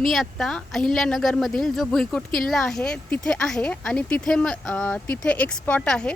मी आत्ता अहिल्यानगरमधील जो भुईकोट किल्ला आहे तिथे आहे आणि तिथे म तिथे एक स्पॉट आहे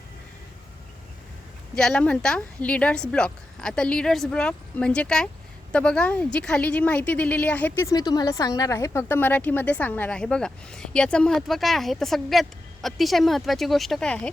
ज्याला म्हणता लीडर्स ब्लॉक आता लीडर्स ब्लॉक म्हणजे काय? तर बघा जी खाली जी माहिती दिलेली आहे तीच मी तुम्हाला सांगणार आहे फक्त मराठीमध्ये सांगणार आहे. बघा याचं महत्त्व काय आहे? तर सगळ्यात अतिशय महत्त्वाची गोष्ट काय आहे?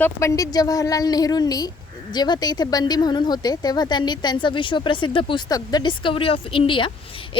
तर पंडित जवाहरलाल नेहरूंनी जेव्हा ते इथे बंदी म्हणून होते तेव्हा त्यांनी त्यांचं विश्वप्रसिद्ध पुस्तक the discovery of India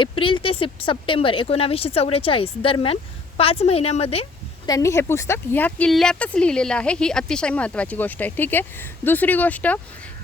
April ते सिप सप्टेंबर एकोणावीसशे चौवेचाळीस दरम्यान पाच महिन्यामध्ये त्यांनी हे पुस्तक ह्या किल्ल्यातच लिहिलेलं आहे. ही अतिशय महत्त्वाची गोष्ट आहे. ठीक आहे? दुसरी गोष्ट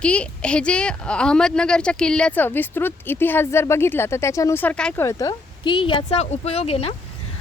की हे जे अहमदनगरच्या किल्ल्याचं विस्तृत इतिहास जर बघितला तर त्याच्यानुसार काय कळतं? की याचा उपयोग आहे ना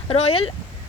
रॉयल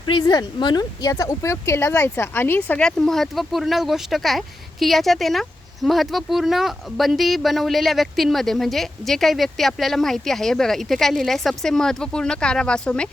प्रिझन म्हणून याचा उपयोग केला जायचा. आणि सगळ्यात महत्त्वपूर्ण गोष्ट काय? की याच्यात आहे ना महत्त्वपूर्ण बंदी बनवलेल्या व्यक्तींमध्ये म्हणजे जे काही व्यक्ती आपल्याला माहिती आहे हे बघा इथे काय लिहिलं आहे सबसे महत्त्वपूर्ण कारावासो में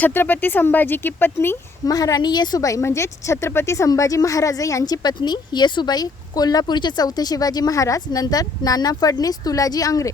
छत्रपती संभाजी की पत्नी महाराणी येसुबाई. म्हणजे छत्रपती संभाजी महाराज यांची पत्नी येसुबाई कोल्हापूरचे चौथे शिवाजी महाराज नंतर नाना फडणीस तुलाजी आंग्रे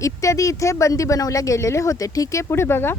इत्यादी इथे बंदी बनवल्या गेलेले होते. ठीक आहे पुढे बघा.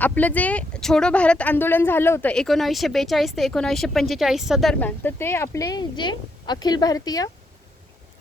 आपलं जे छोडो भारत आंदोलन झालं होतं एकोणावीसशे बेचाळीस ते एकोणावीसशे पंचेचाळीसच्या दरम्यान तर ते आपले जे अखिल भारतीय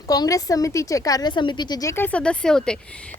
काँग्रेस समितीचे कार्य समितीचे जे काही सदस्य होते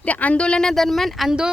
ते आंदोलनादरम्यान आंदो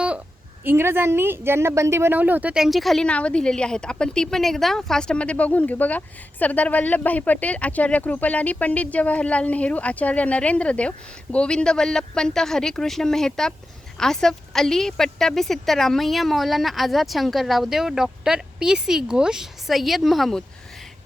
इंग्रजांनी ज्यांना बंदी बनवलं होतं त्यांची खाली नावं दिलेली आहेत. आपण ती पण एकदा फास्टमध्ये बघून घेऊ. बघा Sardar Vallabhbhai Patel Acharya Kripalani Pandit Jawaharlal Nehru Acharya Narendra Dev Govind Vallabh Pant Harekrushna Mahtab Asaf Ali Pattabhi Sitaramayya Maulana Azad Shankar Rao Deo doctor P C Ghosh Syed Mahmud.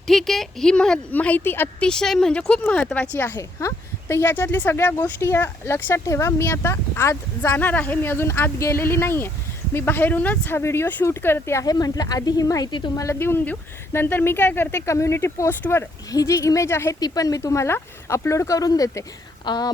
ठीक आहे ही मह माहिती अतिशय म्हणजे खूप महत्त्वाची आहे हां? तर ह्याच्यातली सगळ्या गोष्टी ह्या लक्षात ठेवा. मी आता आज जाणार आहे मी अजून आत गेलेली नाही आहे मी बाहेरूनच हा व्हिडिओ शूट करते आहे म्हटलं आधी ही माहिती तुम्हाला देऊन देऊ. नंतर मी काय करते कम्युनिटी पोस्टवर ही जी इमेज आहे ती पण मी तुम्हाला अपलोड करून देते.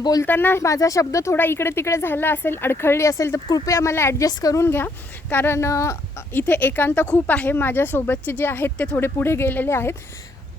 बोलताना माझा शब्द थोडा इकडे तिकडे झाला असेल अडखळली असेल तर कृपया मला ॲडजस्ट करून घ्या. कारण इथे एकांत खूप आहे माझ्यासोबतचे जे आहेत ते थोडे पुढे गेलेले आहेत.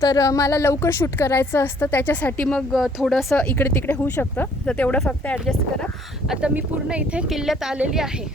तर मला लवकर शूट करायचं असतं त्याच्यासाठी मग थोडंसं इकडे तिकडे होऊ शकतं. तर तेवढं फक्त ॲडजस्ट करा. आता मी पूर्ण इथे किल्ल्यात आलेली आहे.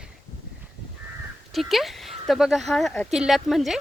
ठीक आहे? तर बघा हा किल्ल्यात म्हणजे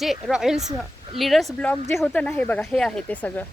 जे रॉयल्स लीडर्स ब्लॉक जे होतं ना हे बघा हे आहे ते सगळं.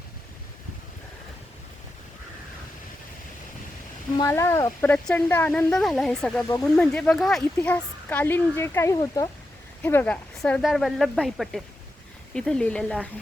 मला प्रचंड आनंद झाला हे सगळं बघून. म्हणजे बघा इतिहासकालीन जे काही होतं हे बघा सरदार वल्लभभाई पटेल. इथं लिहिलेलं आहे.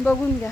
बघून घ्या.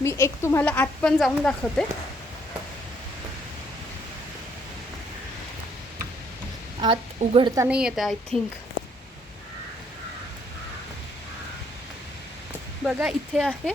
मी एक तुम्हाला आत पण जाऊन दाखवते. आत उघडता नाही येते आय थिंक बघा इथे आहे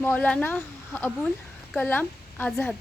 मौलाना अबुल कलाम आझाद.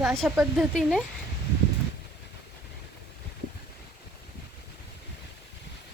तर अशा पद्धतीने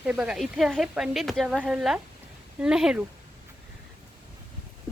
हे बघा इथे आहे पंडित जवाहरलाल नेहरू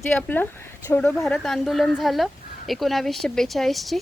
जे आपलं छोडो भारत आंदोलन झालं एकोणावीसशे बेचाळीसची.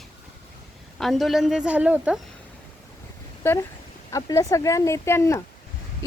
आंदोलन जे झालं होतं तर आपल्या सगळ्या नेत्यांना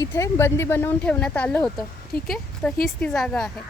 इथे बंदी बनवून ठेवण्यात आलं होतं. ठीक आहे? तर हीच ती जागा आहे.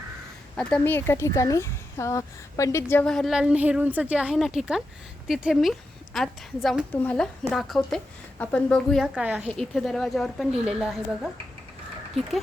आता मी एका ठिकाणी पंडित जवाहरलाल नेहरूंचं जे आहे ना ठिकाण तिथे मी आत जाऊन तुम्हाला दाखवते. आपण बघूया काय आहे. इथे दरवाजावर पण लिहिलेलं आहे बघा. ठीक आहे.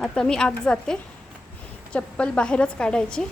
आता मी आत जाते. चप्पल बाहेरच काढायची.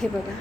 हे बघा.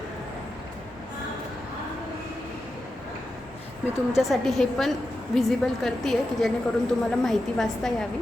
मी तुमच्यासाठी हे पण व्हिजिबल करते आहे की जेणेकरून तुम्हाला माहिती वाचता यावी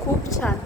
खूप छान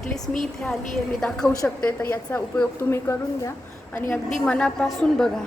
ॲटलिस्ट मी इथे आली आहे मी दाखवू शकते तर याचा उपयोग तुम्ही करून घ्या. आणि अगदी मनापासून बघा.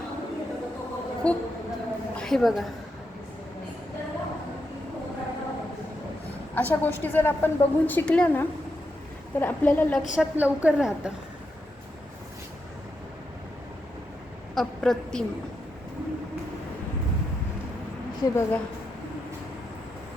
खूप हे बघा. अशा गोष्टी जर आपण बघून शिकल्या ना तर आपल्याला लक्षात लवकर राहतं. अप्रतिम. हे बघा.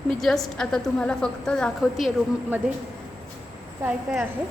मी जस्ट आता तुम्हाला फक्त दाखवते रूममध्ये काय काय आहे?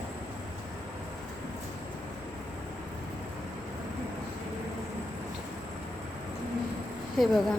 हे बघा.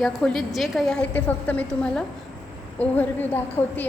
या खोलीत जे काही आहे ते फक्त मी तुम्हाला ओव्हरव्ह्यू दाखवते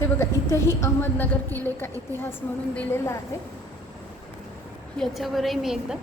हे बघा इथेही अहमदनगर किल्ले का इतिहास म्हणून दिलेला आहे. याच्यावरही मी एकदा.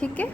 ठीक आहे?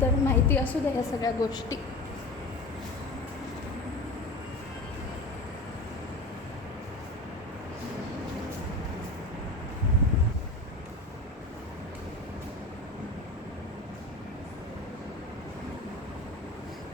तर माहिती असू द्या या सगळ्या गोष्टी.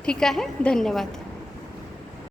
ठीक आहे? धन्यवाद.